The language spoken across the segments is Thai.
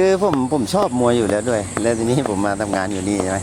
คือผมผมชอบมวยอยู่แล้วด้วย แล้วทีนี้ผมมาทำงานอยู่นี่ใช่ไหม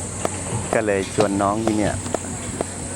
ก็เลยชวนน้องที่เนี่ย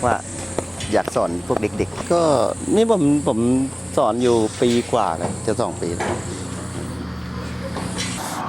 ว่าอยากสอนพวกเด็ก ๆ ก็นี่ผมผมสอนอยู่ปีกว่าแล้วจะสองปีแล้ว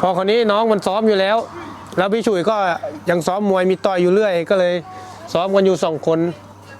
พอคนนี้น้องมันซ้อมอยู่แล้ว แล้วพี่ฉุยก็ยังซ้อมมวยมีต่อยอยู่เรื่อย ก็เลยซ้อมกันอยู่สองคน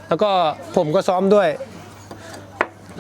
แล้วก็ผมก็ซ้อมด้วย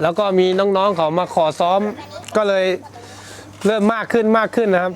แล้วก็มีน้องๆเขามาขอซ้อมก็เลยเริ่มมากขึ้นมากขึ้นนะครับ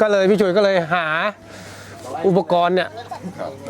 ก็เลยพี่ฉุยก็เลยหาอุปกรณ์เนี่ย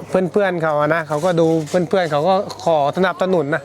เพื่อนๆเขาอะนะเขาก็ดูเพื่อนๆเขาก็ขอสนับสนุนนะ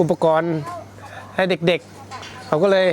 อุปกรณ์ให้เด็กๆเขาก็เลย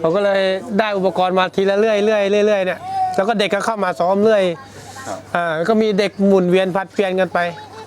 เขาก็เลยได้อุปกรณ์มาทีละเรื่อยเรื่อยเรื่อยเนี่ยแล้วก็เด็กก็เข้ามาซ้อมเรื่อยอ่าก็มีเด็กหมุนเวียนผัดเปลี่ยนกันไป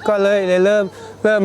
ก็เลยเลยเริ่มเริ่ม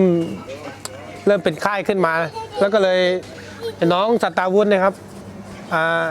เริ่มเป็นค่ายขึ้นมา แล้วก็เลยน้องสัตตาวุฒินะครับอ่า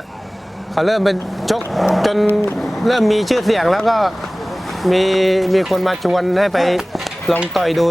เขาเริ่มเป็นชกจน เริ่มมีชื่อเสียงแล้วก็มีมีคนมาชวนให้ไปลองต่อยดู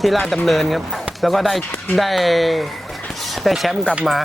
ที่ราชดำเนินครับ แล้วก็ได้ได้ได้แชมป์กลับมา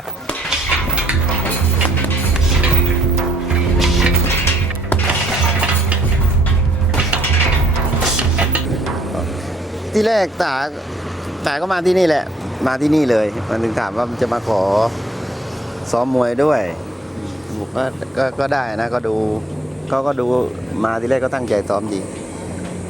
ที่แรกตาตาก็มาที่นี่แหละ มาที่นี่เลยมันถึงถามว่าจะมาขอซ้อมมวยด้วยบอกว่าก็ก็ได้นะก็ดู เขาก็ดูมาที่แรกก็ตั้งใจซ้อมดี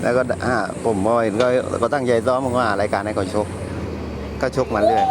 แล้วก็อ่าผมพอเห็นก็ก็ตั้งใจซ้อมผมก็หารายการให้เขาชก ก็ชกมาเรื่อย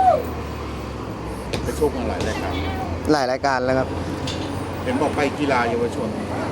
ไปชกมาหลายรายการหลายรายการแล้วครับ เห็นบอกไปกีฬาเยาวชน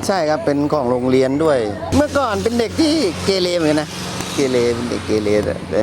ใช่ครับเป็นของโรงเรียนด้วย เมื่อก่อนเป็นเด็กที่เกเรเหมือนกันนะเกเรเป็นเด็กเกเรแต่แต่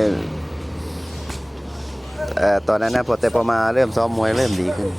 เอ่อตอนนั้นนะพอแต่พอมาเริ่มซ้อมมวยเริ่มดีขึ้น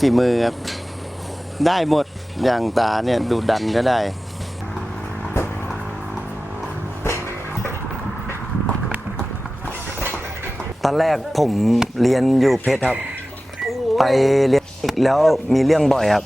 ฝีมือครับ ได้หมดอย่างตาเนี่ยดูดันก็ได้ตอนแรกผมเรียนอยู่เพชรครับ ไปเรียนอีกแล้วมีเรื่องบ่อยครับ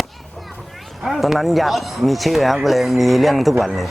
ตอนนั้นอยากมีชื่อครับเลยมีเรื่องทุกวันเลย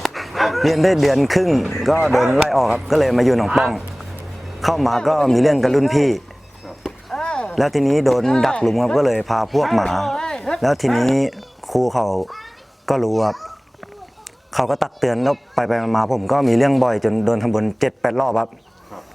เรียนได้เดือนครึ่งก็โดนไล่ออกครับก็เลยมาอยู่หนองป้อง เข้ามาก็มีเรื่องกับรุ่นพี่ แล้วทีนี้โดนดักหลุมครับก็เลยพาพวกหมา แล้วทีนี้ครูเขาก็รู้ครับเขาก็ตักเตือนแล้วไปไปมาๆผมก็มีเรื่องบ่อยจนโดนทำบนเจ็ดแปดรอบครับ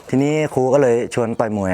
ทีนี้ครูก็เลยชวนต่อยมวย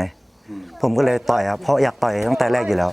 ผมก็เลยต่อยครับเพราะอยากต่อยตั้งแต่แรกอยู่แล้ว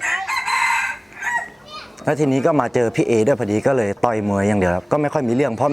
แล้วทีนี้ก็มาเจอพี่เอด้วยพอดีก็เลยต่อยมวยอย่างเดียวครับก็ไม่ค่อยมีเรื่องเพราะ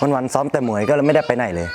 วันวันๆซ้อมแต่มวยก็เลยไม่ได้ไปไหนเลย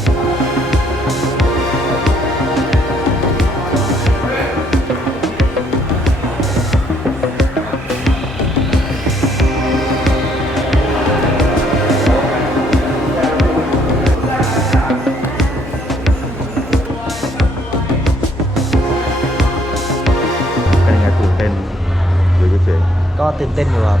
ตื่นเต้นอยู่ครับ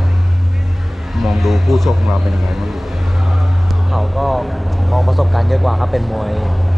ๆมองดูคู่ชกของเราเป็นยังไงบ้างเขาก็มองประสบการณ์เยอะกว่าครับเป็นมวย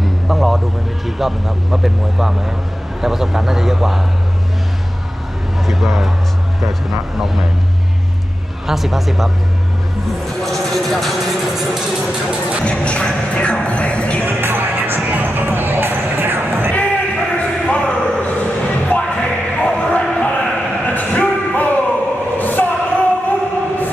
อืมต้องรอดูบนเวทีอีกรอบหนึงครับว่าเป็นมวยกว่าไหมแต่ประสบการณ์น่าจะเยอะกว่า คิดว่าจะชนะน้องไหน 50 50ครับต่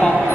好。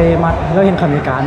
อยมัดแล้วเห็นเขามีการ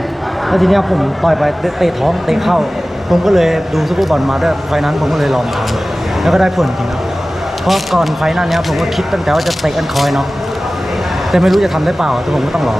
แล้วทีเนี้ยผมต่อยไปเตะท้องเตะเข้า ผมก็เลยดูซุปเปอร์บอลมาด้วยไฟนั้นผมก็เลยลองทำแล้วก็ได้ผลจริงครับเพราะก่อนไฟนั้นเนี้ยผมก็คิดตั้งแต่ว่าจะเตะอันคอยเนาะแต่ไม่รู้จะทำได้เปล่าแต่ผมก็ต้องลอง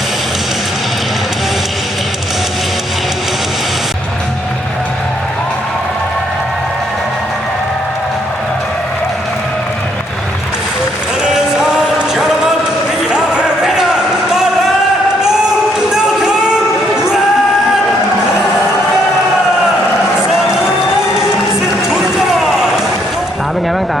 เป็นไงบ้างตา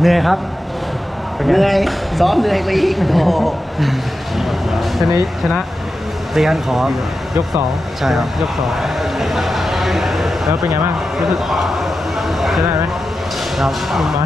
เหนื่อยครับเหนื่อยซ้อมเหนื่อยไปอีกโอ้โหชนะชนะเตียนขอ ยกสองใช่ครับ ยกสองแล้วเป็นไงบ้างรู้สึกใช้ได้ไหมครับมุมมา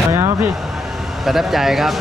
เป็นไงบ้างพี่ประทับใจครับ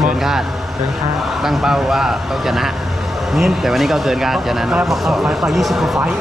เกินคาดเดินข้างตั้งเป้าว่าต้องชนะนี่ แต่วันนี้ก็เกินกาดชนะแม่บอกต่อไปต่อ20กว่าไฟต์